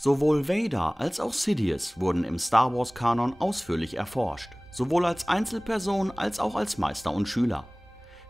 Sowohl Vader als auch Sidious wurden im Star Wars Kanon ausführlich erforscht, sowohl als Einzelperson als auch als Meister und Schüler.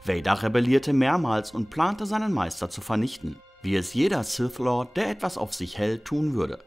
Vader rebellierte mehrmals und plante seinen Meister zu vernichten, wie es jeder Sith Lord, der etwas auf sich hält, tun würde.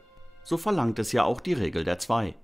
So verlangt es ja auch die Regel der Zwei.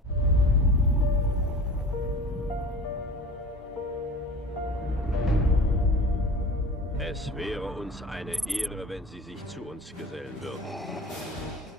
Es wäre uns eine Ehre, wenn Sie sich zu uns gesellen würden.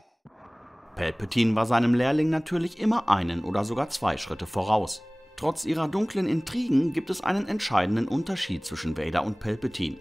Palpatine war seinem Lehrling natürlich immer einen oder sogar zwei Schritte voraus. Trotz ihrer dunklen Intrigen gibt es einen entscheidenden Unterschied zwischen Vader und Palpatine,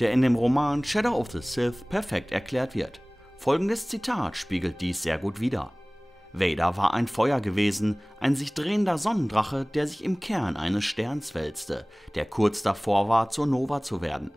der in dem Roman Shadow of the Sith perfekt erklärt wird. Folgendes Zitat spiegelt dies sehr gut wider. Vader war ein Feuer gewesen, ein sich drehender Sonnendrache, der sich im Kern eines Sterns wälzte, der kurz davor war, zur Nova zu werden.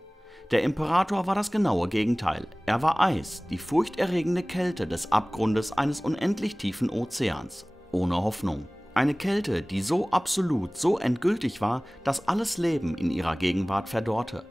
Der Imperator war das genaue Gegenteil. Er war Eis, die furchterregende Kälte des Abgrundes eines unendlich tiefen Ozeans, ohne Hoffnung. Eine Kälte, die so absolut, so endgültig war, dass alles Leben in ihrer Gegenwart verdorrte.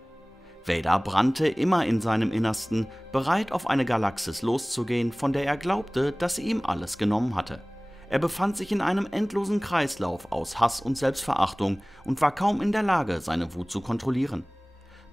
Vader brannte immer in seinem Innersten, bereit auf eine Galaxis loszugehen, von der er glaubte, dass sie ihm alles genommen hatte. Er befand sich in einem endlosen Kreislauf aus Hass und Selbstverachtung und war kaum in der Lage, seine Wut zu kontrollieren.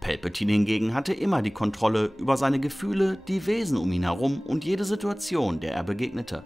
Palpatine hingegen hatte immer die Kontrolle über seine Gefühle, die Wesen um ihn herum und jede Situation, der er begegnete.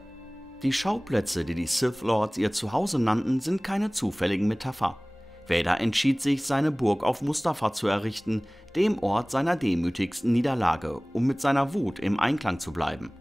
Die Schauplätze, die die Sith Lords ihr Zuhause nannten, sind keine zufälligen Metapher. Vader entschied sich, seine Burg auf Mustafa zu errichten, dem Ort seiner demütigsten Niederlage, um mit seiner Wut im Einklang zu bleiben.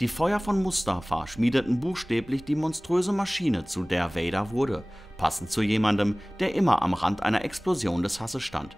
Die Feuer von Mustafa schmiedeten buchstäblich die monströse Maschine, zu der Vader wurde, passend zu jemandem, der immer am Rand einer Explosion des Hasses stand.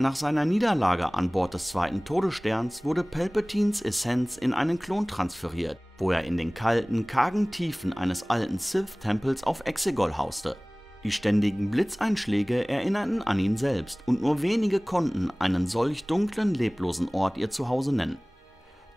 Nach seiner Niederlage an Bord des zweiten Todessterns wurde Palpatines Essenz in einen Klon transferiert, wo er in den kalten, kargen Tiefen eines alten Sith-Tempels auf Exegol hauste. Die ständigen Blitzeinschläge erinnerten an ihn selbst und nur wenige konnten einen solch dunklen, leblosen Ort ihr Zuhause nennen.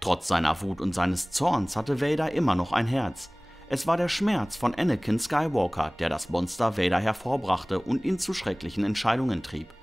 Trotz seiner Wut und seines Zorns hatte Vader immer noch ein Herz. Es war der Schmerz von Anakin Skywalker, der das Monster Vader hervorbrachte und ihn zu schrecklichen Entscheidungen trieb.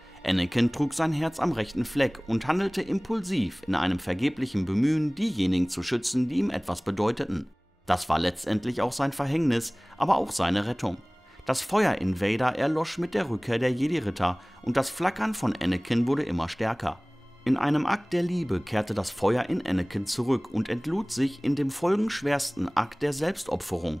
Anakin trug sein Herz am rechten Fleck und handelte impulsiv in einem vergeblichen Bemühen, diejenigen zu schützen, die ihm etwas bedeuteten. Das war letztendlich auch sein Verhängnis, aber auch seine Rettung. Das Feuer in Vader erlosch mit der Rückkehr der Jedi-Ritter und das Flackern von Anakin wurde immer stärker. In einem Akt der Liebe kehrte das Feuer in Anakin zurück und entlud sich in dem folgenschwersten Akt der Selbstopferung,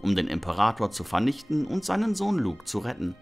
um den Imperator zu vernichten und seinen Sohn Luke zu retten.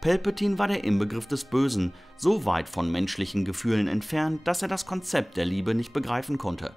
Palpatine war der Inbegriff des Bösen, so weit von menschlichen Gefühlen entfernt, dass er das Konzept der Liebe nicht begreifen konnte.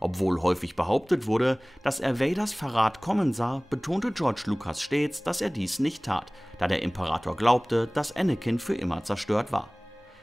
Obwohl häufig behauptet wurde, dass er Vaders Verrat kommen sah, betonte George Lucas stets, dass er dies nicht tat, da der Imperator glaubte, dass Anakin für immer zerstört war.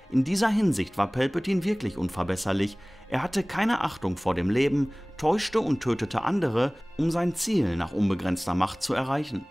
In dieser Hinsicht war Palpatine wirklich unverbesserlich, er hatte keine Achtung vor dem Leben, täuschte und tötete andere, um sein Ziel nach unbegrenzter Macht zu erreichen.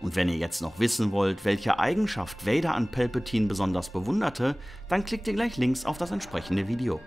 Und wenn ihr jetzt noch wissen wollt, welche Eigenschaft Vader an Palpatine besonders bewunderte, dann klickt ihr gleich links auf das entsprechende Video.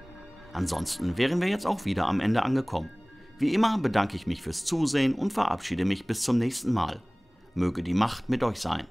Ansonsten wären wir jetzt auch wieder am Ende angekommen. Wie immer bedanke ich mich fürs Zusehen und verabschiede mich bis zum nächsten Mal. Möge die Macht mit euch sein.